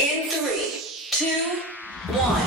In three, two, one.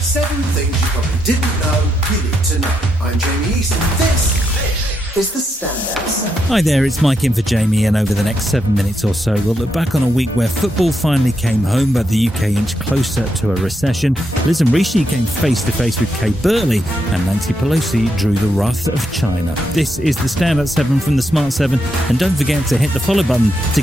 Seven things you probably didn't know you need to know. I'm Jamie East, and this is the Standout. Hi there, it's Mike in for Jamie, and over the next seven minutes or so, we'll look back on a week where football finally came home, but the UK inched closer to a recession. Liz and Rishi came face to face with Kay Burley, and Nancy Pelosi drew the wrath of China. This is the Standout 7 from the Smart 7, and don't forget to hit the follow button to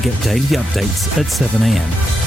get daily updates at 7am.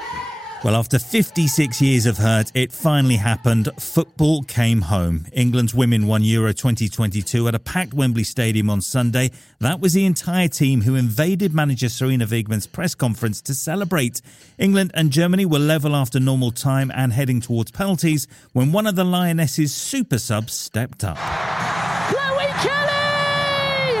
Well, after 56 years of hurt, it finally happened. Football came home. England's women won Euro 2022 at a packed Wembley Stadium on Sunday. That was the entire team who invaded manager Sarina Wiegman's press conference to celebrate. England and Germany were level after normal time and heading towards penalties when one of the Lionesses' super subs stepped up. Chloe Kelly!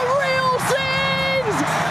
Unreal scenes!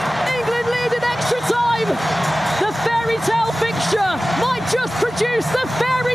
Fairy tale fixture might just produce the fairy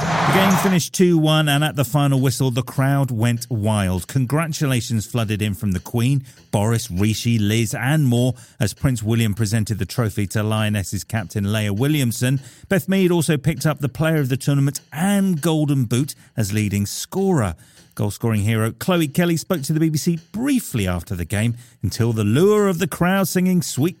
game finished 2 1, and at the final whistle, the crowd went wild. Congratulations flooded in from the Queen, Boris, Rishi, Liz, and more as Prince William presented the trophy to Lionesses captain Leah Williamson. Beth Mead also picked up the player of the tournament and Golden Boot as leading scorer. Goal scoring hero Chloe Kelly spoke to the BBC briefly after the game until the lure of the crowd singing Sweet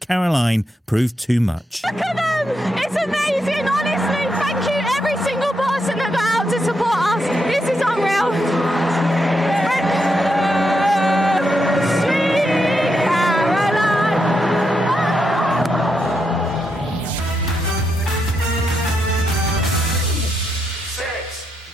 Caroline proved too much. Look at them! It's amazing,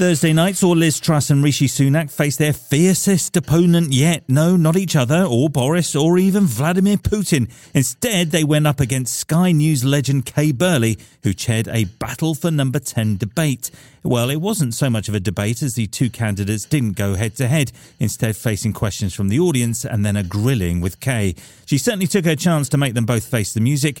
Thursday night saw Liz Truss and Rishi Sunak face their fiercest opponent yet. No, not each other, or Boris, or even Vladimir Putin. Instead, they went up against Sky News legend Kay Burley, who chaired a battle for number 10 debate. Well, it wasn't so much of a debate as the two candidates didn't go head to head, instead facing questions from the audience and then a grilling with Kay. She certainly took her chance to make them both face the music.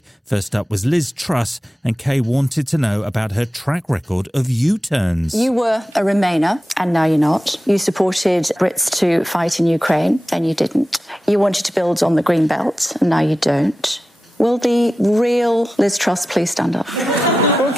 First up was Liz Truss, and Kay wanted to know about her track record of U-turns. You were a Remainer, and now you're not. You supported Brits to fight in Ukraine, and you didn't. You wanted to build on the Green Belt, and now you don't. Will the real Liz Truss please stand up?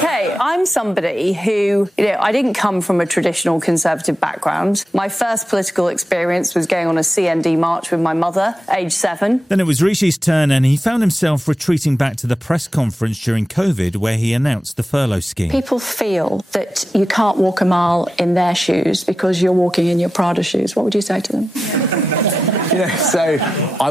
Okay, I'm somebody who, you know, I didn't come from a traditional conservative background. My first political experience was going on a CND march with my mother, age seven. Then it was Rishi's turn, and he found himself retreating back to the press conference during COVID where he announced the furlough scheme. People feel that you can't walk a mile in their shoes because you're walking in your Prada shoes. What would you say to them? You know, so I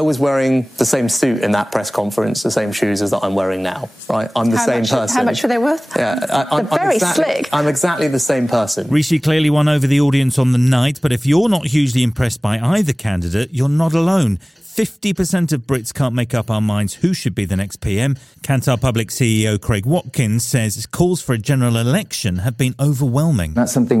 was wearing the same suit in that press conference, the same shoes as that I'm wearing now. Right, I'm the how same much, person. How much were they worth? Yeah, I, I'm, They're very I'm exactly, slick. I'm exactly the same person. Rishi clearly won over the audience on the night, but if you're not hugely impressed by either candidate, you're not alone. 50% of Brits can't make up our minds who should be the next PM. Kantar Public CEO Craig Watkins says calls for a general election have been overwhelming. That's something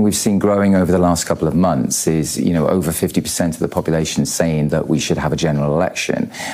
we've seen growing over the last couple of months is, you know, over 50% of the population saying that we should have a general election.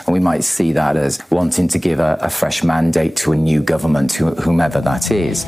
And we might see that as wanting to give a, a fresh mandate to a new government, whomever that is.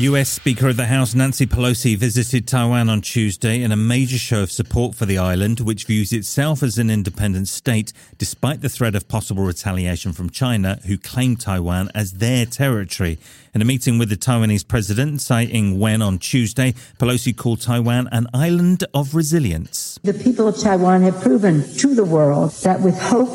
US Speaker of the House Nancy Pelosi visited Taiwan on Tuesday in a major show of support for the island, which views itself as an independent state, despite the threat of possible retaliation from China, who claim Taiwan as their territory. In a meeting with the Taiwanese president, Tsai Ing wen, on Tuesday, Pelosi called Taiwan an island of resilience. The people of Taiwan have proven to the world that with hope,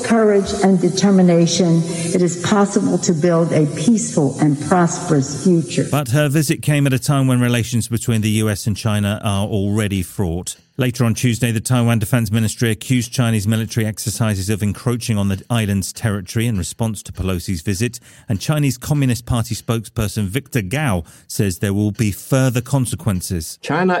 courage, and determination, it is possible to build a peaceful and prosperous future. But her visit came at a time when relations between the US and China are already fraught. Later on Tuesday, the Taiwan Defense Ministry accused Chinese military exercises of encroaching on the island's territory in response to Pelosi's visit, and Chinese Communist Party spokesperson Victor Gao says there will be further consequences. China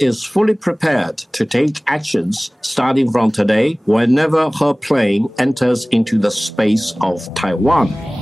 is fully prepared to take actions starting from today whenever her plane enters into the space of Taiwan.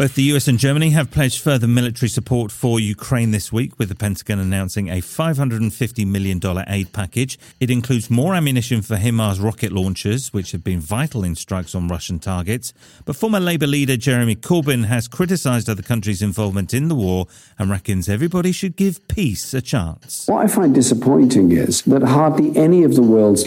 Both the US and Germany have pledged further military support for Ukraine this week, with the Pentagon announcing a $550 million aid package. It includes more ammunition for HIMARS rocket launchers, which have been vital in strikes on Russian targets. But former Labour leader Jeremy Corbyn has criticised other countries' involvement in the war and reckons everybody should give peace a chance. What I find disappointing is that hardly any of the world's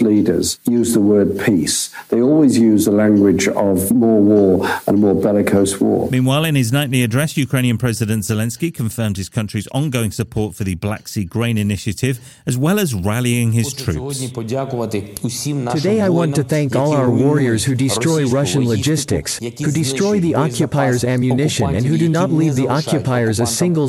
leaders use the word peace. They always use the language of more war and more bellicose war. Meanwhile, in his nightly address, Ukrainian President Zelensky confirmed his country's ongoing support for the Black Sea Grain Initiative, as well as rallying his troops. Today, I want to thank all our warriors who destroy Russian logistics, who destroy the occupiers' ammunition, and who do not leave the occupiers a single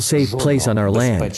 safe place on our land.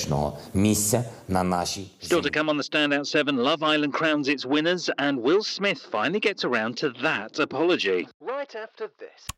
Still to come on the Standout 7, Love Island crowns its winners, and Will Smith finally gets around to that apology. Right after this.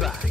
Back.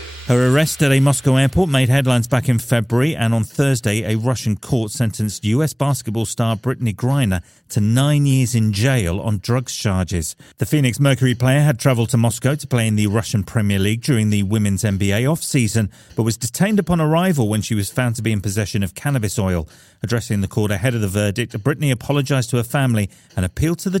Her arrest at a Moscow airport made headlines back in February, and on Thursday, a Russian court sentenced US basketball star Brittney Griner to nine years in jail on drugs charges. The Phoenix Mercury player had travelled to Moscow to play in the Russian Premier League during the women's NBA off-season, but was detained upon arrival when she was found to be in possession of cannabis oil. Addressing the court ahead of the verdict, Brittany apologised to her family and appealed to the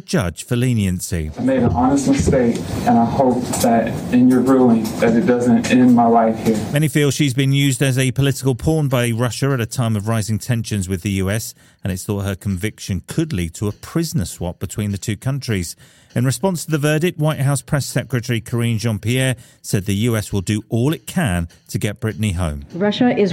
judge for leniency. I made an honest mistake, and I hope that in your ruling that it doesn't end my life here. Many feel she's been used as a political pawn by Russia at a time of rising tensions with the US, and it's thought her conviction could lead to a prisoner swap between the two countries. In response to the verdict, White House Press Secretary Karine Jean Pierre said the US will do all it can to get Brittney home. Russia is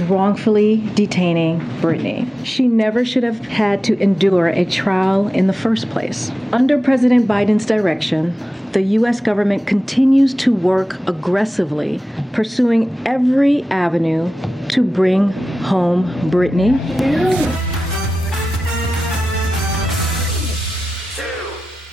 wrongfully detaining Brittney. She never should have had to endure a trial in the first place. Under President Biden's direction, the U.S. government continues to work aggressively, pursuing every avenue to bring home Brittney.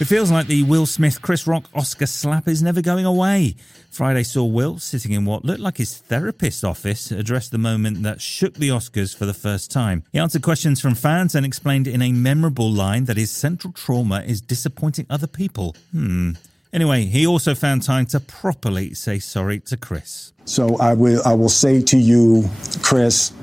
It feels like the Will Smith Chris Rock Oscar slap is never going away. Friday saw Will sitting in what looked like his therapist's office address the moment that shook the Oscars for the first time. He answered questions from fans and explained in a memorable line that his central trauma is disappointing other people. Hmm. Anyway, he also found time to properly say sorry to Chris. So I will I will say to you, Chris,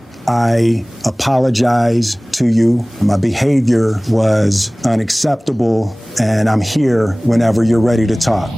I apologize to you. My behavior was unacceptable, and I'm here whenever you're ready to talk.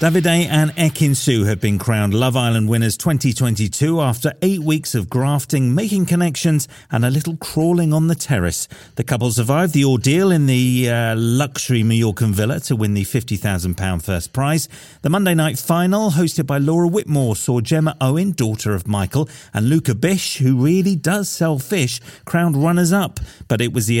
Davide and Ekin Su have been crowned Love Island winners 2022 after eight weeks of grafting, making connections, and a little crawling on the terrace. The couple survived the ordeal in the uh, luxury Mallorcan villa to win the £50,000 first prize. The Monday night final, hosted by Laura Whitmore, saw Gemma Owen, daughter of Michael, and Luca Bish, who really does sell fish, crowned runners up. But it was the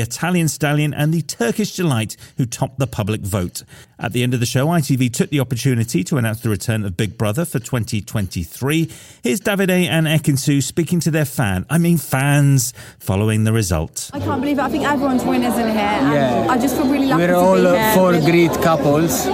Italian stallion and the Turkish delight who topped the public vote. At the end of the show, ITV took the opportunity to announce the return of Big Brother for 2023. Here's Davide and Ekinsu speaking to their fan, I mean fans, following the result. I can't believe it. I think everyone's winners in here. Yeah. I just feel really lucky We're to all be here. four great couples.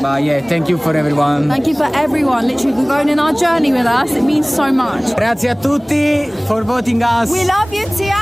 But yeah, thank you for everyone. Thank you for everyone, literally, for going in our journey with us. It means so much. Grazie a tutti for voting us. We love you, ti amo! This has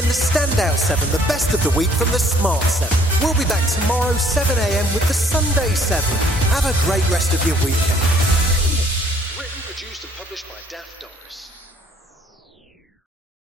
been the Standout 7, the best of the week from the Smart 7. We'll be back tomorrow, 7am, with the Sunday 7. Have a great rest of your weekend.